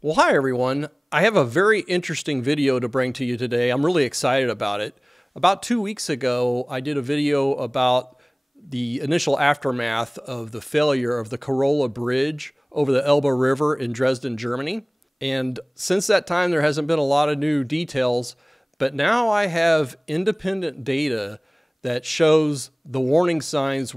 Well, hi everyone. I have a very interesting video to bring to you today. I'm really excited about it. About two weeks ago, I did a video about the initial aftermath of the failure of the Carola Bridge over the Elbe River in Dresden, Germany. And since that time, there hasn't been a lot of new details, but now I have independent data that shows the warning signs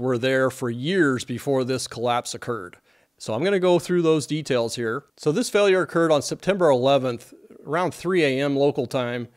were there for years before this collapse occurred. So I'm going to go through those details here. So this failure occurred on September 11th, around 3 a.m. local time,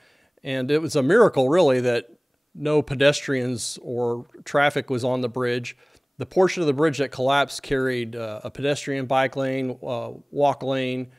and it was a miracle really that no pedestrians or traffic was on the bridge. The portion of the bridge that collapsed carried uh, a pedestrian bike lane, uh, walk lane,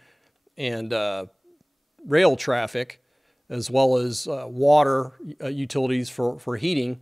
and uh, rail traffic, as well as uh, water uh, utilities for, for heating.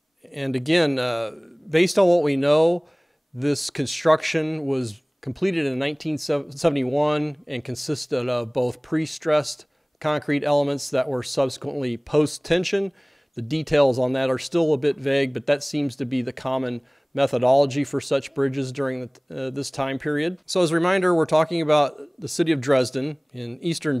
And again, uh, based on what we know, this construction was completed in 1971 and consisted of both pre-stressed concrete elements that were subsequently post-tension. The details on that are still a bit vague, but that seems to be the common methodology for such bridges during the, uh, this time period. So as a reminder, we're talking about the city of Dresden in eastern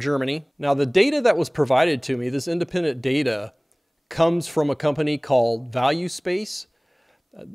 Germany. Now the data that was provided to me, this independent data, comes from a company called ValueSpace.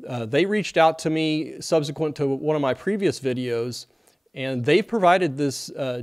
Uh, they reached out to me subsequent to one of my previous videos, and they've provided this, uh,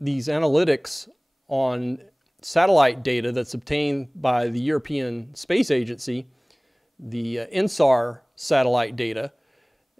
these analytics on satellite data that's obtained by the European Space Agency, the uh, INSAR satellite data.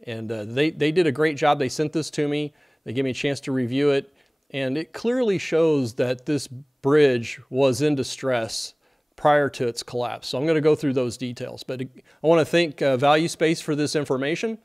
And uh, they, they did a great job. They sent this to me. They gave me a chance to review it. And it clearly shows that this bridge was in distress prior to its collapse. So I'm going to go through those details. But I want to thank uh, ValueSpace for this information.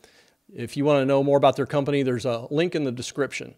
If you want to know more about their company, there's a link in the description.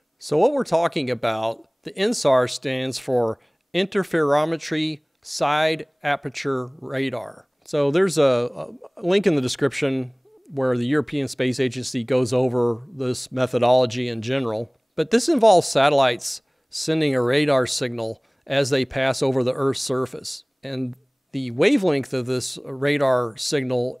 So what we're talking about, the INSAR stands for Interferometry Side Aperture Radar. So there's a, a link in the description where the European Space Agency goes over this methodology in general. But this involves satellites sending a radar signal as they pass over the Earth's surface. And the wavelength of this radar signal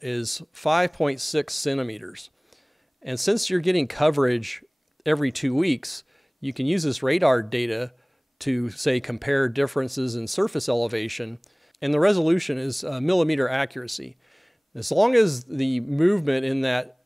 is 5.6 centimeters. And since you're getting coverage every two weeks, you can use this radar data to say compare differences in surface elevation. And the resolution is uh, millimeter accuracy. As long as the movement in that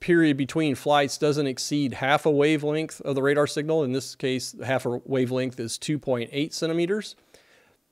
period between flights doesn't exceed half a wavelength of the radar signal, in this case, half a wavelength is 2.8 centimeters,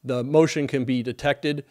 the motion can be detected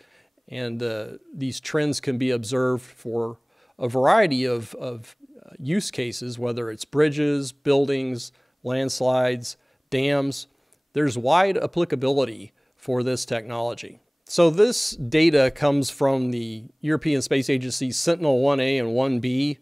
and uh, these trends can be observed for a variety of, of uh, use cases, whether it's bridges, buildings, landslides, dams. There's wide applicability for this technology. So this data comes from the European Space Agency Sentinel-1A and 1B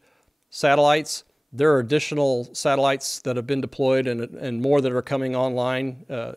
satellites. There are additional satellites that have been deployed and, and more that are coming online uh,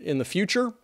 in the future.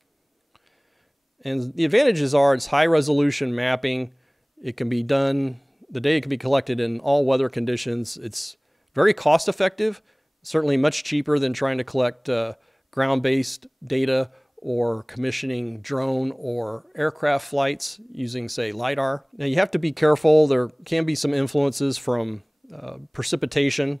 And the advantages are it's high resolution mapping. It can be done, the data can be collected in all weather conditions. It's very cost effective, certainly much cheaper than trying to collect uh, ground-based data or commissioning drone or aircraft flights using, say, LiDAR. Now, you have to be careful. There can be some influences from uh, precipitation,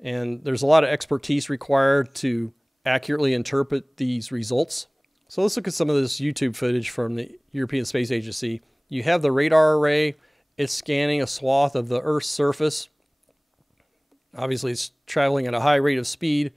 and there's a lot of expertise required to accurately interpret these results. So let's look at some of this YouTube footage from the European Space Agency. You have the radar array. It's scanning a swath of the Earth's surface. Obviously, it's traveling at a high rate of speed,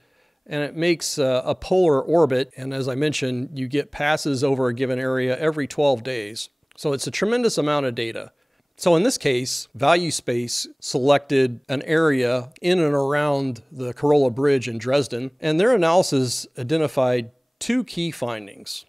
and it makes a, a polar orbit. And as I mentioned, you get passes over a given area every 12 days. So it's a tremendous amount of data. So in this case, ValueSpace selected an area in and around the Carola Bridge in Dresden, and their analysis identified two key findings.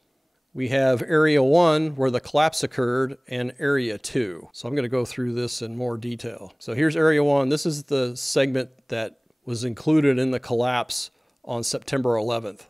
We have area one where the collapse occurred and area two. So I'm going to go through this in more detail. So here's area one. This is the segment that was included in the collapse on September 11th.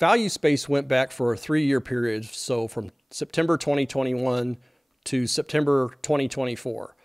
Value Space went back for a three year period. So from September 2021 to September 2024.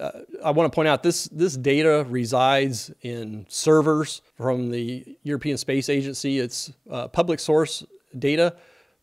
Uh, I want to point out this, this data resides in servers from the European Space Agency. It's uh, public source data,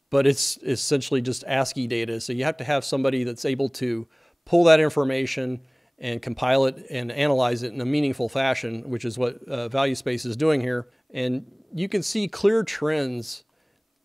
but it's essentially just ASCII data. So you have to have somebody that's able to pull that information and compile it and analyze it in a meaningful fashion, which is what uh, ValueSpace is doing here. And you can see clear trends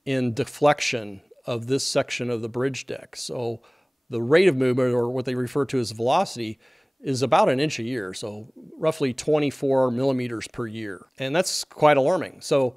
in deflection of this section of the bridge deck. So the rate of movement, or what they refer to as velocity, is about an inch a year, so roughly 24 millimeters per year. And that's quite alarming. So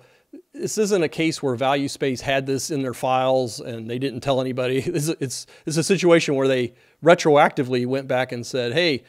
this isn't a case where ValueSpace had this in their files and they didn't tell anybody. It's, it's, it's a situation where they retroactively went back and said, hey,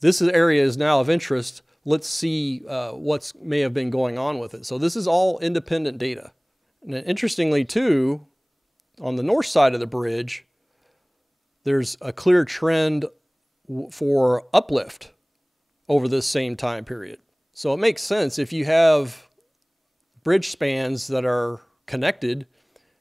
this area is now of interest. Let's see uh, what's may have been going on with it. So this is all independent data. And interestingly too, on the north side of the bridge, there's a clear trend for uplift over this same time period. So it makes sense if you have bridge spans that are connected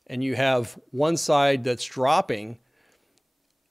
and you have one side that's dropping,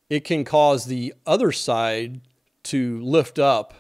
it can cause the other side to lift up,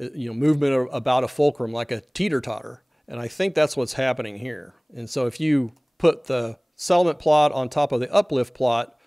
uh, you know, movement about a fulcrum like a teeter-totter. And I think that's what's happening here. And so if you put the settlement plot on top of the uplift plot,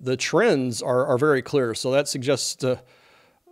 the trends are, are very clear. So that suggests a,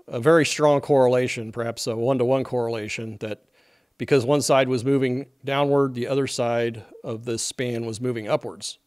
a very strong correlation, perhaps a one-to-one correlation that because one side was moving downward, the other side of the span was moving upwards.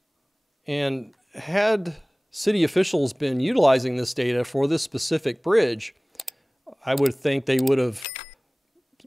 And had city officials been utilizing this data for this specific bridge, I would think they would have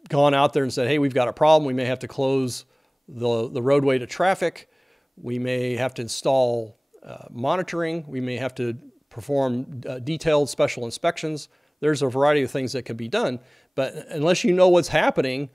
gone out there and said, hey, we've got a problem. We may have to close the, the roadway to traffic. We may have to install uh, monitoring. We may have to perform uh, detailed special inspections. There's a variety of things that can be done. But unless you know what's happening,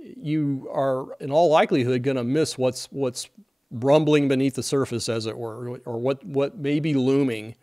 you are in all likelihood going to miss what's what's rumbling beneath the surface, as it were, or what what may be looming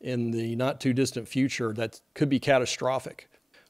in the not too distant future that could be catastrophic.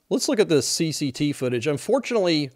Let's look at the CCT footage. Unfortunately,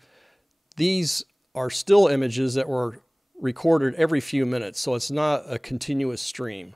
these are still images that were recorded every few minutes, so it's not a continuous stream.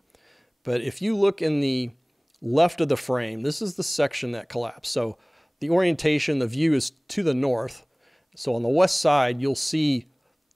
But if you look in the left of the frame, this is the section that collapsed. So the orientation, the view is to the north. So on the west side, you'll see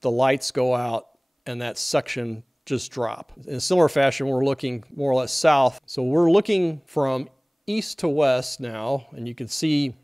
the lights go out and that section just drop. In a similar fashion, we're looking more or less south. So we're looking from east to west now, and you can see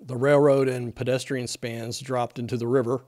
the railroad and pedestrian spans dropped into the river.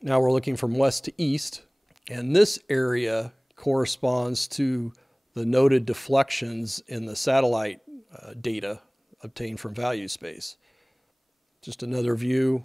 Now we're looking from west to east, and this area corresponds to the noted deflections in the satellite uh, data obtained from ValueSpace. Just another view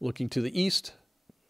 looking to the east.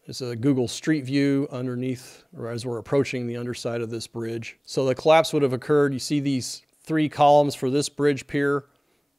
It's a Google Street View underneath, or as we're approaching the underside of this bridge. So the collapse would have occurred. You see these three columns for this bridge pier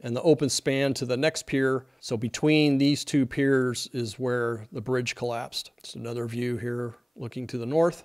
and the open span to the next pier. So between these two piers is where the bridge collapsed. It's another view here looking to the north.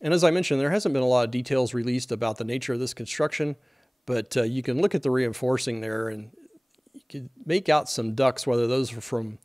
And as I mentioned, there hasn't been a lot of details released about the nature of this construction, but uh, you can look at the reinforcing there and you can make out some ducts, whether those are from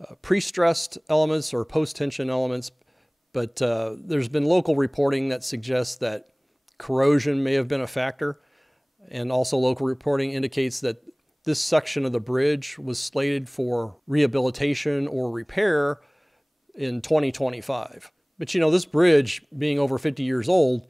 uh, pre-stressed elements or post-tension elements, but uh, there's been local reporting that suggests that corrosion may have been a factor. And also local reporting indicates that this section of the bridge was slated for rehabilitation or repair in 2025. But you know, this bridge being over 50 years old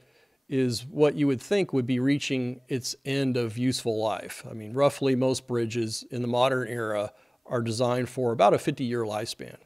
is what you would think would be reaching its end of useful life. I mean, roughly most bridges in the modern era are designed for about a 50 year lifespan,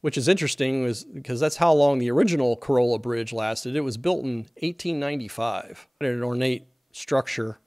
which is interesting because that's how long the original Carola Bridge lasted. It was built in 1895 in an ornate structure.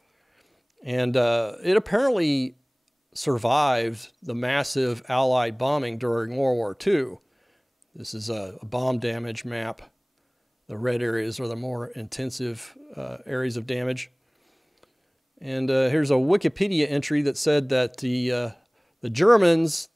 And uh, it apparently survived the massive Allied bombing during World War II. This is a, a bomb damage map. The red areas are the more intensive uh, areas of damage. And uh, here's a Wikipedia entry that said that the uh, the Germans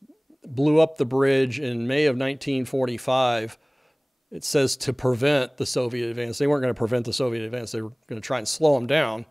blew up the bridge in May of 1945. It says to prevent the Soviet advance. They weren't going to prevent the Soviet advance. They were going to try and slow them down.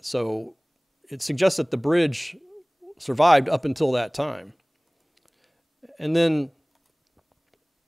So it suggests that the bridge survived up until that time. And then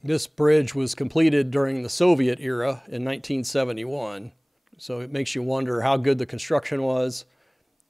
this bridge was completed during the Soviet era in 1971. So it makes you wonder how good the construction was,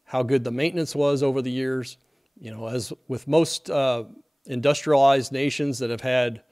how good the maintenance was over the years you know, as with most uh, industrialized nations that have had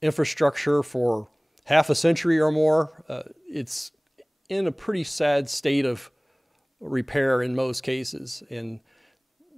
infrastructure for half a century or more, uh, it's in a pretty sad state of repair in most cases. And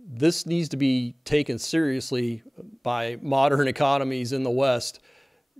this needs to be taken seriously by modern economies in the West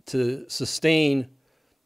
to sustain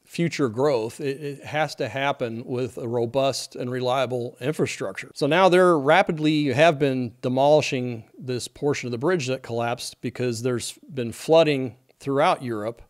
future growth. It, it, has to happen with a robust and reliable infrastructure. So now they're rapidly have been demolishing this portion of the bridge that collapsed because there's been flooding throughout Europe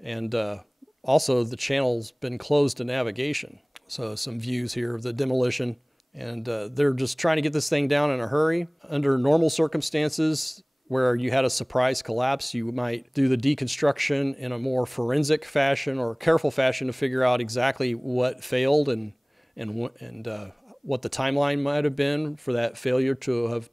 and uh, also the channel's been closed to navigation. So some views here of the demolition and uh, they're just trying to get this thing down in a hurry. Under normal circumstances, where you had a surprise collapse, you might do the deconstruction in a more forensic fashion or careful fashion to figure out exactly what failed and and and uh, what the timeline might have been for that failure to have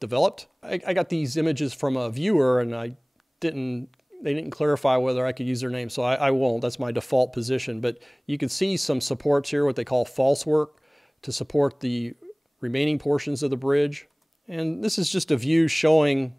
developed. I, I got these images from a viewer, and I didn't they didn't clarify whether I could use their name, so I, I, won't. That's my default position. But you can see some supports here, what they call false work, to support the remaining portions of the bridge. And this is just a view showing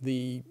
the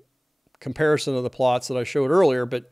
comparison of the plots that I showed earlier, but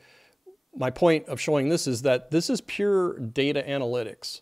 my point of showing this is that this is pure data analytics,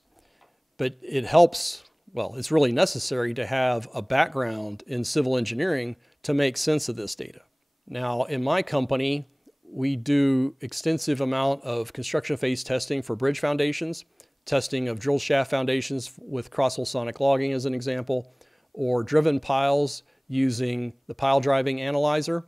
but it helps, well, it's really necessary to have a background in civil engineering to make sense of this data. Now, in my company, we do extensive amount of construction phase testing for bridge foundations testing of drill shaft foundations with cross-hole sonic logging as an example, or driven piles using the pile driving analyzer.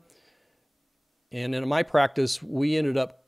And in my practice, we ended up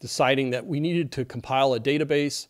deciding that we needed to compile a database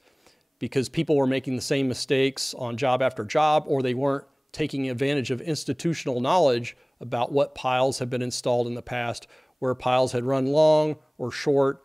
because people were making the same mistakes on job after job, or they weren't taking advantage of institutional knowledge about what piles had been installed in the past, where piles had run long or short,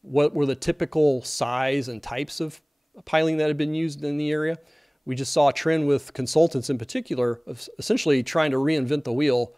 what were the typical size and types of piling that had been used in the area. We just saw a trend with consultants in particular of essentially trying to reinvent the wheel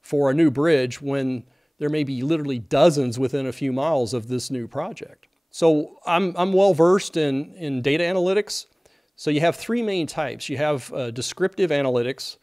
for a new bridge when there may be literally dozens within a few miles of this new project. So I'm, I'm well versed in, in data analytics. So you have three main types. You have uh, descriptive analytics,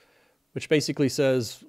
which basically says,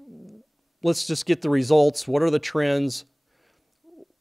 let's just get the results. What are the trends?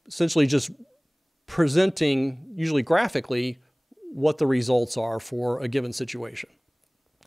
Essentially just presenting, usually graphically, what the results are for a given situation.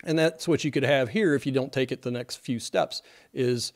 And that's what you could have here if you don't take it the next few steps is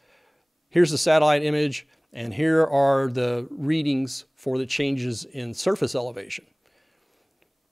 here's the satellite image and here are the readings for the changes in surface elevation.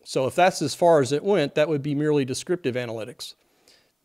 So if that's as far as it went, that would be merely descriptive analytics.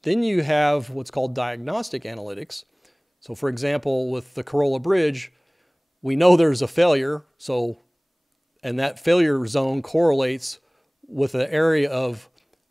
Then you have what's called diagnostic analytics. So for example, with the Carola Bridge, we know there's a failure, so and that failure zone correlates with an area of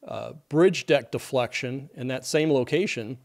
uh, bridge deck deflection in that same location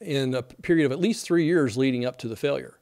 in a period of at least three years leading up to the failure.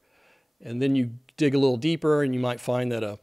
And then you dig a little deeper and you might find that a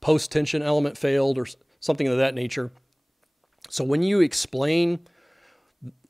post tension element failed or something of that nature. So when you explain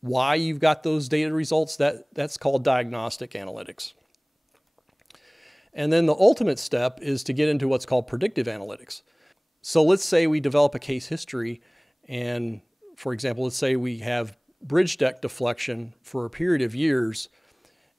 why you've got those data results, that, that's called diagnostic analytics. And then the ultimate step is to get into what's called predictive analytics. So let's say we develop a case history and for example, let's say we have bridge deck deflection for a period of years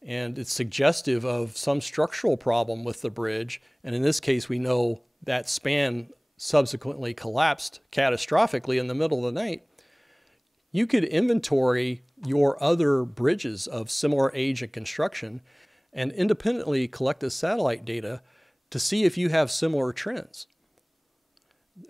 and it's suggestive of some structural problem with the bridge. And in this case, we know that span subsequently collapsed catastrophically in the middle of the night. You could inventory your other bridges of similar age and construction and independently collect the satellite data to see if you have similar trends.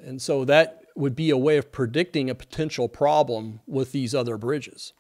And so that would be a way of predicting a potential problem with these other bridges.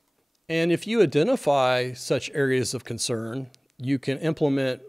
And if you identify such areas of concern, you can implement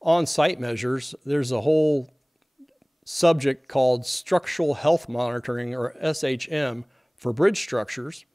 on-site measures. There's a whole subject called structural health monitoring or SHM for bridge structures.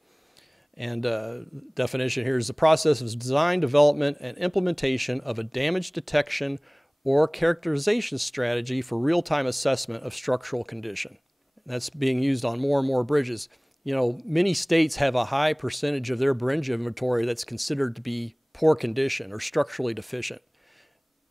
And uh, definition here is the process of design, development, and implementation of a damage detection or characterization strategy for real-time assessment of structural condition. That's being used on more and more bridges. You know, many states have a high percentage of their bridge inventory that's considered to be poor condition or structurally deficient.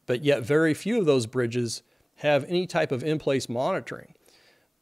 But yet very few of those bridges have any type of in-place monitoring.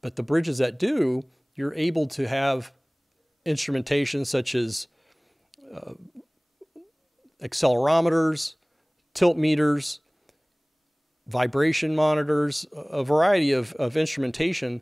But the bridges that do, you're able to have instrumentation such as uh, accelerometers, tilt meters, vibration monitors, a variety of, of instrumentation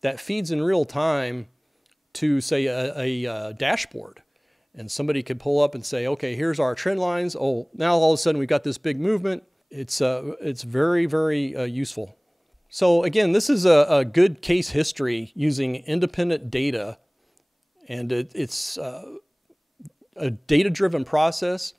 that feeds in real time to say a, a, a, dashboard. and somebody could pull up and say, okay, here's our trend lines. Oh, now all of a sudden we've got this big movement. It's, uh, it's very, very uh, useful. So again, this is a, a, good case history using independent data, and it, it's uh, a data-driven process.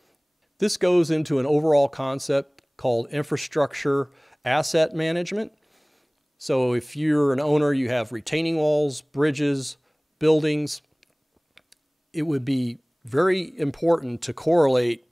This goes into an overall concept called infrastructure asset management. So if you're an owner, you have retaining walls, bridges, buildings, it would be very important to correlate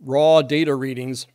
raw data readings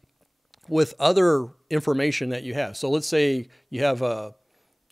with other information that you have. So let's say you have a,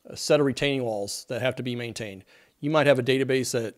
a, set of retaining walls that have to be maintained. You might have a database that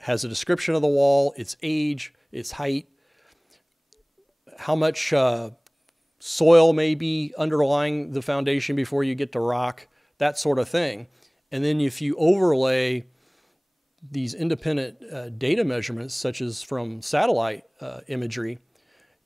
has a description of the wall, its age, its height, how much uh, soil may be underlying the foundation before you get to rock, that sort of thing. And then if you overlay these independent uh, data measurements, such as from satellite uh, imagery,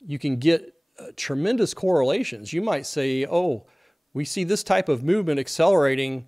you can get uh, tremendous correlations. You might say, oh, we see this type of movement accelerating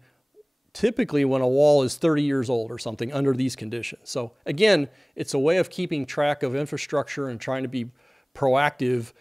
typically when a wall is 30 years old or something under these conditions. So again, it's a way of keeping track of infrastructure and trying to be proactive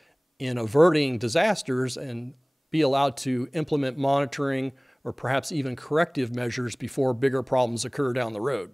in averting disasters and be allowed to implement monitoring or perhaps even corrective measures before bigger problems occur down the road.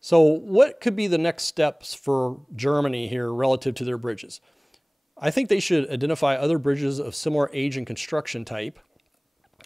So what could be the next steps for Germany here relative to their bridges? I think they should identify other bridges of similar age and construction type.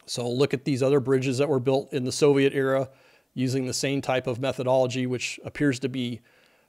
So look at these other bridges that were built in the Soviet era using the same type of methodology, which appears to be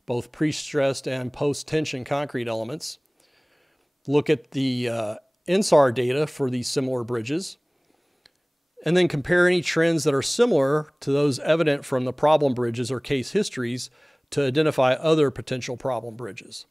both pre-stressed and post-tension concrete elements. Look at the uh, INSAR data for these similar bridges and then compare any trends that are similar to those evident from the problem bridges or case histories to identify other potential problem bridges.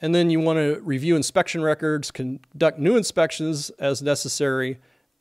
And then you want to review inspection records, conduct new inspections as necessary,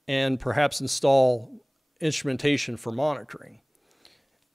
and perhaps install instrumentation for monitoring.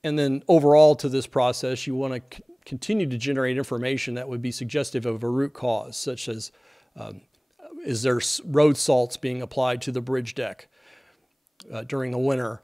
And then overall to this process, you want to continue to generate information that would be suggestive of a root cause, such as um, is there road salts being applied to the bridge deck? uh, during the winter?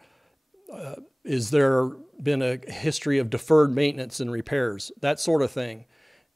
Uh, is there been a history of deferred maintenance and repairs? That sort of thing.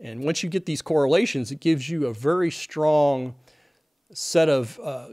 And once you get these correlations, it gives you a very strong set of uh,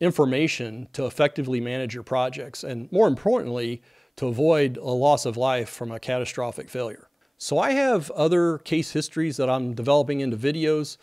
information to effectively manage your projects and more importantly, to avoid a loss of life from a catastrophic failure. So I have other case histories that I'm developing into videos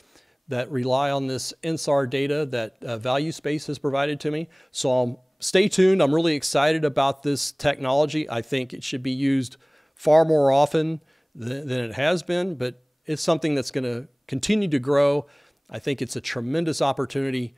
that rely on this INSAR data that uh, ValueSpace has provided to me. So I'm stay tuned. I'm really excited about this technology. I think it should be used far more often than, than it has been, but it's something that's going to continue to grow. I think it's a tremendous opportunity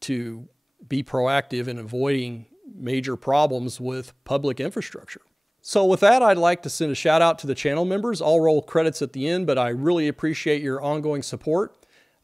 to be proactive in avoiding major problems with public infrastructure. So with that, I'd like to send a shout out to the channel members. I'll roll credits at the end, but I really appreciate your ongoing support.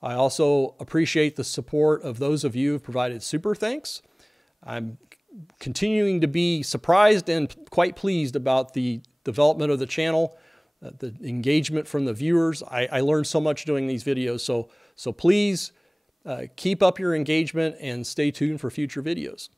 I also appreciate the support of those of you who have provided super thanks. I'm continuing to be surprised and quite pleased about the development of the channel, uh, the engagement from the viewers. I, I, learned so much doing these videos. So, so please uh, keep up your engagement and stay tuned for future videos.